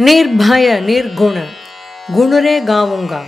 निर्भय निर्गुण गुणरे गाऊँगा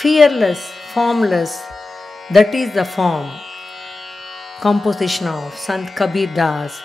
fearless formless that is the form composition of Sant Kabir Das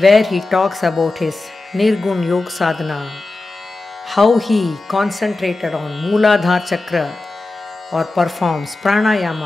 where he talks about his nirgun yoga sadhana how he concentrated on Muladhara chakra और performs pranayama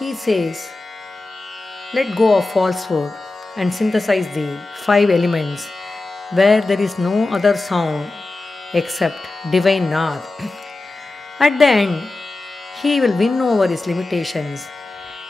he set go of false work and synthesize the five elements where there is no other sound except divine Nath. At the end, he will win over his limitations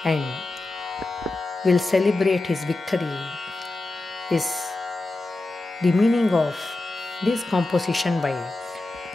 and will celebrate his victory. Is the meaning of this composition by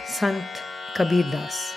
Sant Kabir Das.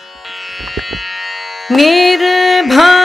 निर्भय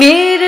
वीर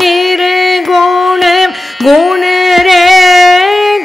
निर्गुण गुण रे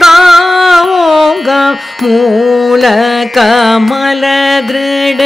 गो गूल कमल दृढ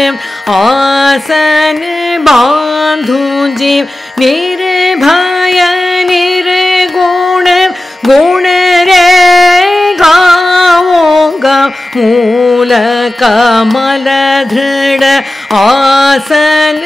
आसन बान्धुजी वीर भयं नीर् गुण रे गो गूल कमल दृढ आसन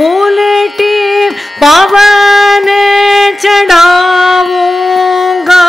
उलटी पवन चढ़ाऊँगा।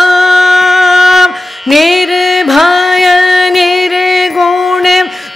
निर्भय, निर्गुण,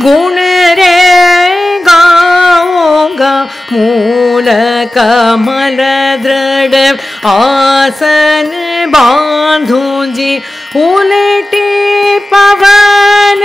गुण रे गाऊँगा। मूल कमल दृढ़ आसन बांधू जी। उलटी पवन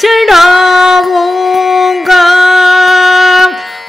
चढ़ाऊँगा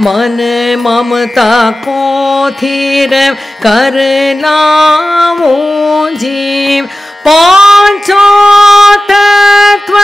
मन ममता को थीर कर लाऊं जीव। पाँचों तत्व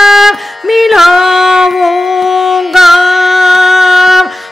मिलाऊँगा।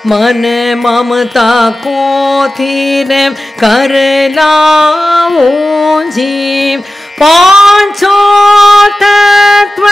मन ममता को थीर कर लाऊं जीव। पाँचों तत्व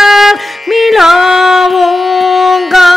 मिलाऊँगा।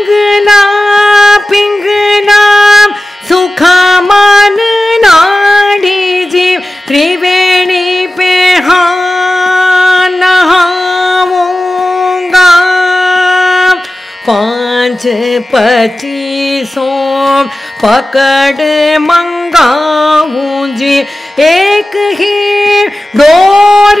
पाँच पच्चीसों पकड़ मंगाऊं जी। एक ही डोर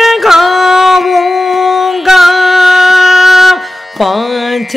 लगाऊँगा। पाँच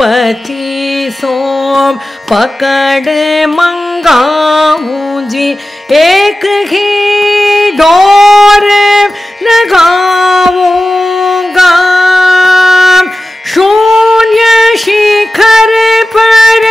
पच्चीसों पकड़ मंगाऊं जी। एक ही डोर लगाऊँगा शिखर पर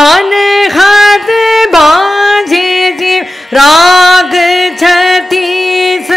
अनहद बाजे जी। राग छतीस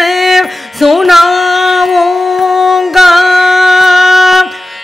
सुनाऊँगा।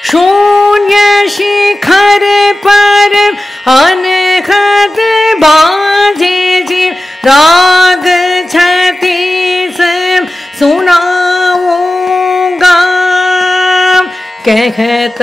शून्य शिखर पर अनहद बाजे जी। राग छतीस सुनाऊँगा। कहत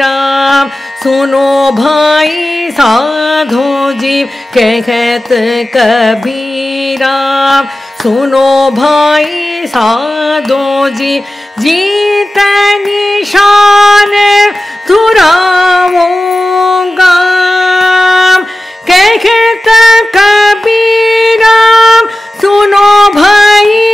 कबीरा सुनो भाई साधो जीव कहत कबीरा सुनो भाई साधो जी जीत निशान तुराऊंगा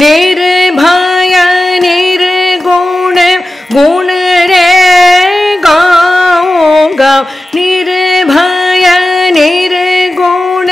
निर्भय, निर्गुण, गुण रे गाऊँगा निर्भय, निर्गुण,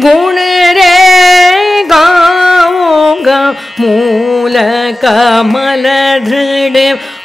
गुण रे गाऊँगा मूल कमल, दृढ़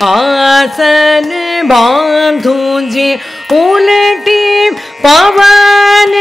आसन बांधू जी, उलटी पवन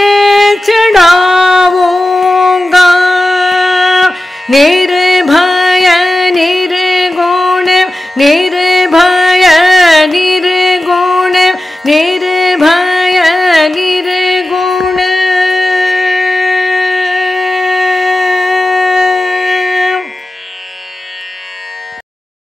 चढ़ाऊँगा चढ़ाऊं